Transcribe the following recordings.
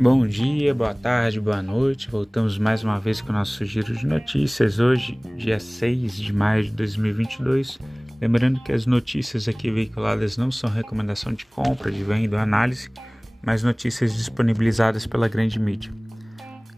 Bom dia, boa tarde, boa noite. Voltamos mais uma vez com o nosso giro de notícias. Hoje, dia 6 de maio de 2022. Lembrando que as notícias aqui veiculadas não são recomendação de compra, de venda ou análise, mas notícias disponibilizadas pela grande mídia.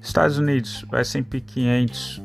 Estados Unidos, o S&P 500,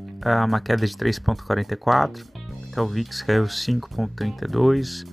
uma queda de 3,44, até o VIX caiu 5,32,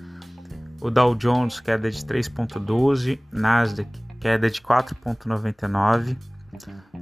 o Dow Jones queda de 3,12, Nasdaq queda de 4,99,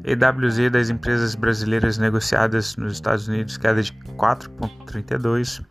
EWZ das empresas brasileiras negociadas nos Estados Unidos queda de 4,32,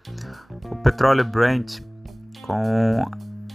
o petróleo Brent com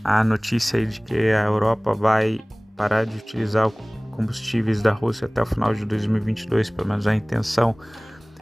a notícia de que a Europa vai parar de utilizar combustíveis da Rússia até o final de 2022, pelo menos a intenção.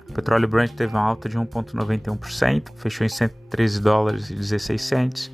O petróleo Brent teve uma alta de 1,91%, fechou em 113 dólares e 16 centes.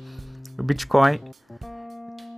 O Bitcoin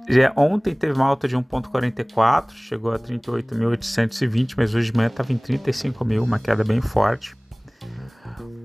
já ontem teve uma alta de 1,44, chegou a 38.820, mas hoje de manhã estava em 35 mil, uma queda bem forte.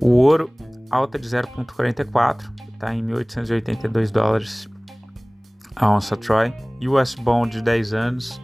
O ouro, alta de 0,44, está em 1.882 dólares a onça Troy. US Bond de 10 anos,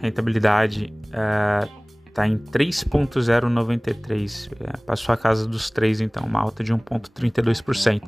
rentabilidade uh, está em 3,093, é, passou a casa dos 3, então uma alta de 1,32%.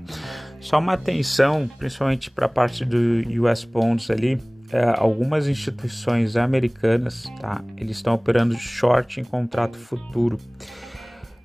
Só uma atenção, principalmente para a parte do US Bonds ali, é, algumas instituições americanas, tá? Eles estão operando short em contrato futuro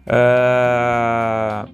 uh,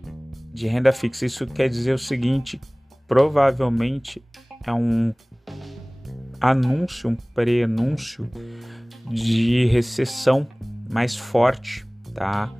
de renda fixa. Isso quer dizer o seguinte: provavelmente é um anúncio, um prenúncio de recessão mais forte, tá?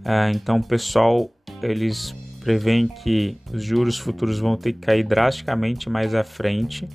Uh, então, pessoal, eles preveem que os juros futuros vão ter que cair drasticamente mais à frente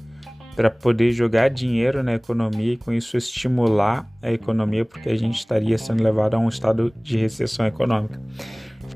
para poder jogar dinheiro na economia e com isso estimular a economia, porque a gente estaria sendo levado a um estado de recessão econômica.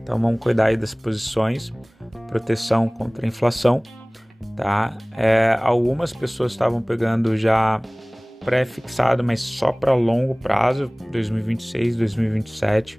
Então vamos cuidar aí das posições, proteção contra a inflação, tá? É, algumas pessoas estavam pegando já pré-fixado, mas só para longo prazo, 2026, 2027,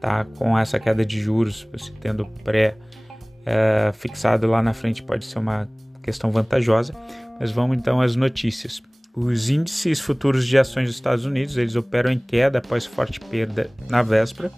tá? Com essa queda de juros, você tendo pré-fixado lá na frente pode ser uma questão vantajosa. Mas vamos então às notícias. Os índices futuros de ações dos Estados Unidos, eles operam em queda após forte perda na véspera.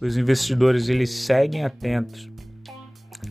Os investidores eles seguem atentos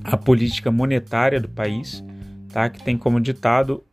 à política monetária do país, tá? Que tem como ditado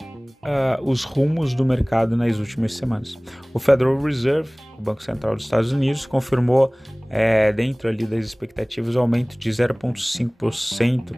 uh, os rumos do mercado nas últimas semanas. O Federal Reserve, o Banco Central dos Estados Unidos, confirmou é, dentro ali das expectativas o aumento de 0,5%,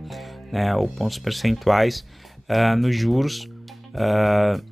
né, ou pontos percentuais uh, nos juros. Uh,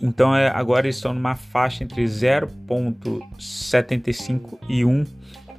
então é, agora estão numa faixa entre 0,75 e 1,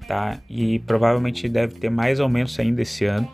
tá? E provavelmente deve ter mais aumento ainda esse ano.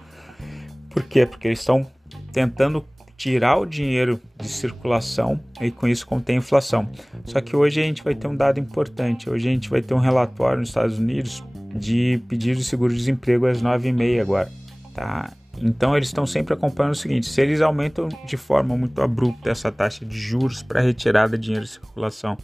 Por quê? Porque eles estão tentando tirar o dinheiro de circulação e com isso contém inflação. Só que hoje a gente vai ter um dado importante. Hoje a gente vai ter um relatório nos Estados Unidos de pedido de seguro-desemprego às 9h30 agora, tá? Então eles estão sempre acompanhando o seguinte: se eles aumentam de forma muito abrupta essa taxa de juros para retirada de dinheiro de circulação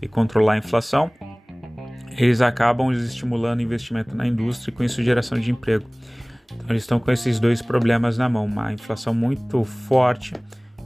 e controlar a inflação, eles acabam estimulando investimento na indústria e com isso geração de emprego. Então, eles estão com esses dois problemas na mão: uma inflação muito forte,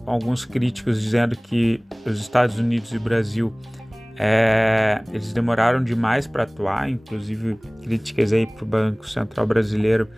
alguns críticos dizendo que os Estados Unidos e o Brasil é, eles demoraram demais para atuar, inclusive críticas aí para o Banco Central Brasileiro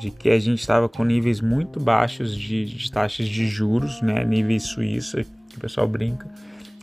de que a gente estava com níveis muito baixos de, de, taxas de juros, né, níveis suíços, que o pessoal brinca,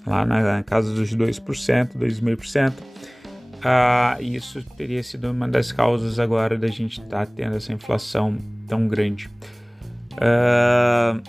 lá na casa dos 2%, 2,5%. Ah, isso teria sido uma das causas agora da gente estar tá tendo essa inflação tão grande. Ah,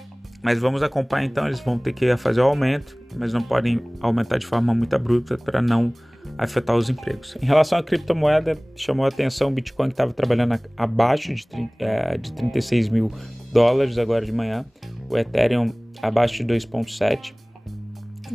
mas vamos acompanhar então, eles vão ter que fazer o aumento, mas não podem aumentar de forma muito abrupta para não afetar os empregos. Em relação à criptomoeda, chamou a atenção o Bitcoin que estava trabalhando abaixo de, é, de 36 mil dólares agora de manhã, o Ethereum abaixo de 2,7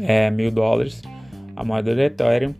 é, mil dólares, a moeda do Ethereum.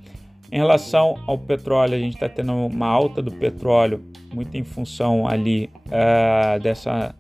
Em relação ao petróleo, a gente está tendo uma alta do petróleo, muito em função ali uh, dessa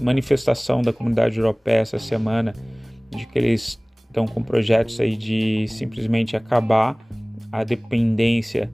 manifestação da comunidade europeia essa semana, de que eles estão com projetos aí de simplesmente acabar a dependência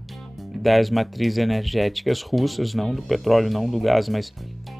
das matrizes energéticas russas, não do petróleo, não do gás, mas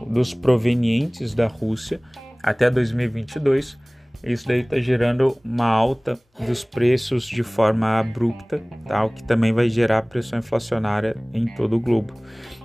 dos provenientes da Rússia até 2022. Isso daí está gerando uma alta dos preços de forma abrupta, tá? o que também vai gerar pressão inflacionária em todo o globo.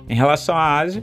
Em relação à Ásia,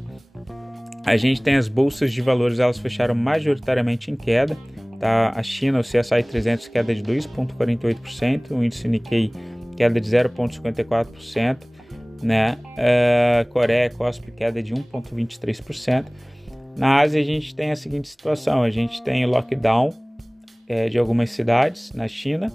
a gente tem as bolsas de valores, elas fecharam majoritariamente em queda. Tá? A China, o CSI 300, queda de 2,48%, o índice Nikkei, queda de 0,54%, né? Uh, Coreia, COSP, queda de 1,23%. Na Ásia, a gente tem a seguinte situação: a gente tem lockdown é, de algumas cidades na China,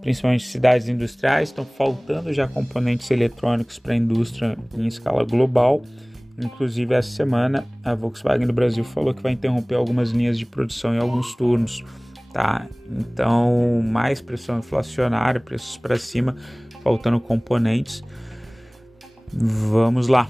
principalmente cidades industriais, estão faltando já componentes eletrônicos para a indústria em escala global. Inclusive, essa semana, a Volkswagen do Brasil falou que vai interromper algumas linhas de produção em alguns turnos. Tá? Então, mais pressão inflacionária, preços para cima, faltando componentes. Vamos lá.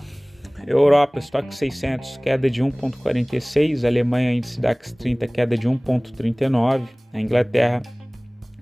Europa, estoque 600, queda de 1,46. Alemanha, índice DAX 30, queda de 1,39. A Inglaterra,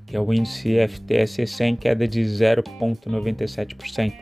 que é o índice FTSE 100, queda de 0,97%.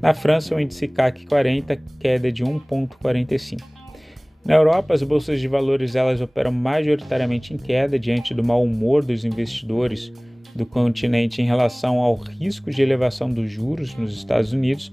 Na França, o índice CAC 40, queda de 1,45%. Na Europa, as bolsas de valores elas operam majoritariamente em queda diante do mau humor dos investidores do continente em relação ao risco de elevação dos juros nos Estados Unidos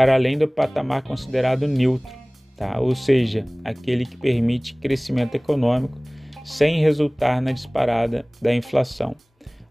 para além do patamar considerado neutro, tá? ou seja, aquele que permite crescimento econômico sem resultar na disparada da inflação.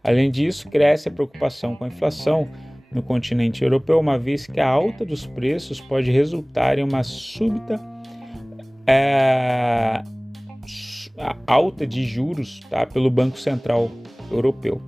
Além disso, cresce a preocupação com a inflação no continente europeu, uma vez que a alta dos preços pode resultar em uma súbita é, alta de juros tá, pelo Banco Central Europeu.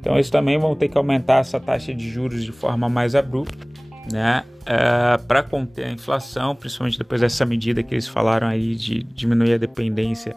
Então, eles também vão ter que aumentar essa taxa de juros de forma mais abrupta né, uh, para conter a inflação, principalmente depois dessa medida que eles falaram aí de diminuir a dependência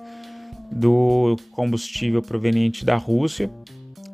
do combustível proveniente da Rússia.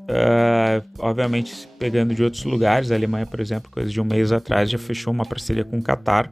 Uh, obviamente, pegando de outros lugares, a Alemanha, por exemplo, coisa de um mês atrás, já fechou uma parceria com o Qatar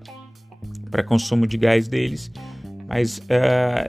para consumo de gás deles, mas uh,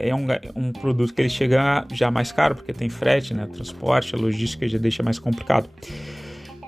é um, um, produto que ele chega já mais caro, porque tem frete, né, transporte, a logística já deixa mais complicado.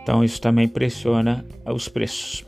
Então, isso também pressiona os preços.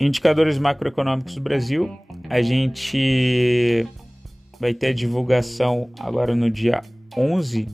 Indicadores macroeconômicos do Brasil, a gente vai ter a divulgação agora no dia 11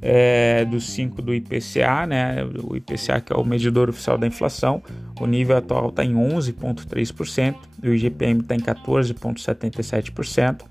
é, do 5 do IPCA, né? O IPCA que é o medidor oficial da inflação. O nível atual está em 11,3%, o IGPM está em 14,77%,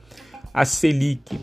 a Selic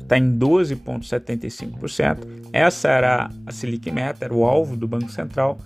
está em 12,75%. Essa era a Selic meta, era o alvo do Banco Central,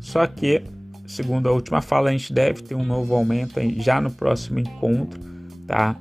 só que segundo a última fala, a gente deve ter um novo aumento já no próximo encontro, tá?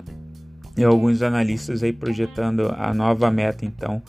E alguns analistas aí projetando a nova meta, então,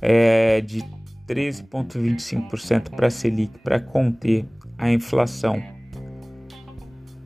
é de 13,25% para a Selic para conter a inflação,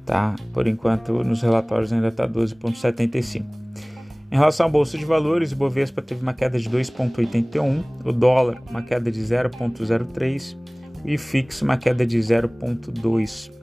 tá? Por enquanto, nos relatórios ainda está 12,75%. Em relação à bolsa de valores, o Bovespa teve uma queda de 2,81, o dólar uma queda de 0,03 e fixo uma queda de 0,2%.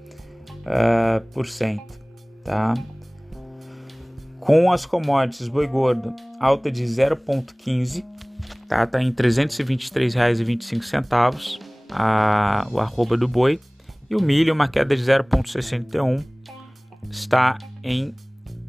Uh, por cento, tá? Com as commodities, boi gordo, alta de 0,15, tá? Tá em R$ 323,25 a o arroba do boi. E o milho, uma queda de 0,61, está em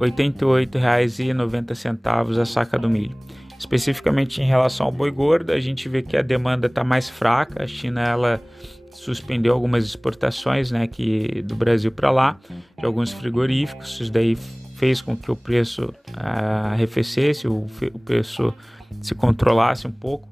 R$ 88,90 a saca do milho. Especificamente em relação ao boi gordo, a gente vê que a demanda está mais fraca. A China ela suspendeu algumas exportações, né, que do Brasil para lá, de alguns frigoríficos. Isso daí fez com que o preço ah, arrefecesse, o, o preço se controlasse um pouco,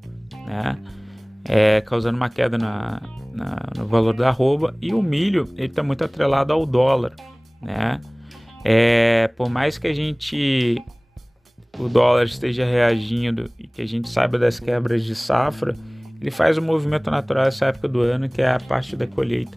né, é, causando uma queda na, na, no valor da arroba. E o milho ele está muito atrelado ao dólar, né. É, por mais que a gente o dólar esteja reagindo e que a gente saiba das quebras de safra, ele faz um movimento natural nessa época do ano, que é a parte da colheita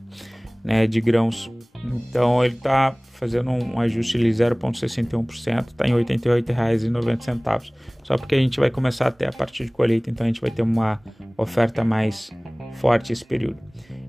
né, de grãos. Então ele está fazendo um ajuste de 0,61%, está em R$ 88,90. Só porque a gente vai começar até a partir de colheita, então a gente vai ter uma oferta mais forte esse período.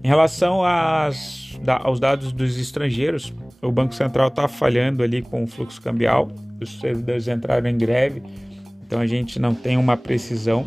Em relação às, aos dados dos estrangeiros, o Banco Central está falhando ali com o fluxo cambial, os servidores entraram em greve, então a gente não tem uma precisão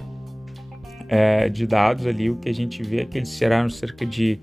é, de dados ali. O que a gente vê é que eles tiraram cerca de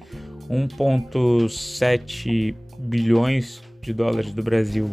1,7 bilhões de dólares do Brasil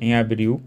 em abril.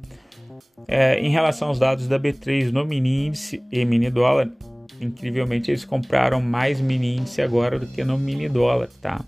É, em relação aos dados da B3 no mini índice e mini dólar, incrivelmente eles compraram mais mini índice agora do que no mini dólar, tá?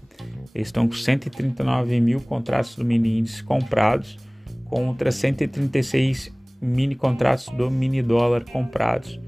Eles estão com 139 mil contratos do mini índice comprados contra 136 mini contratos do mini dólar comprados.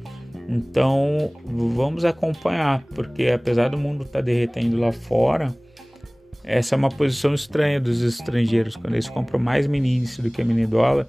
Então vamos acompanhar, porque apesar do mundo estar tá derretendo lá fora, essa é uma posição estranha dos estrangeiros. Quando eles compram mais mini índice do que mini dólar,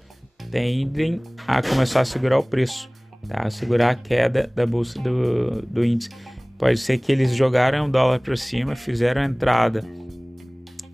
tendem a começar a segurar o preço, tá? a segurar a queda da bolsa do, do índice. Pode ser que eles jogaram o dólar para cima, fizeram a entrada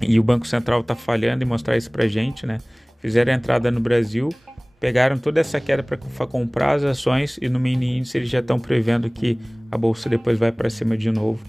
e o Banco Central está falhando e mostrar isso para gente, né? Fizeram a entrada no Brasil, pegaram toda essa queda para comprar as ações e no mini índice eles já estão prevendo que a bolsa depois vai para cima de novo.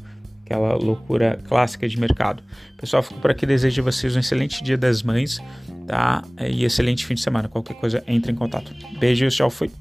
Aquela loucura clássica de mercado. Pessoal, fico por aqui. Desejo a vocês um excelente dia das mães, tá? E excelente fim de semana. Qualquer coisa, entre em contato. Beijos, tchau, fui.